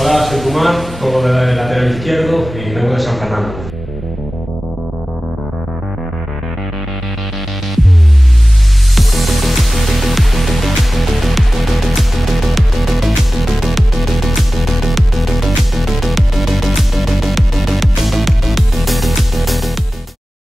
Hola, soy Kumar, juego de lateral izquierdo y vengo de San Fernando.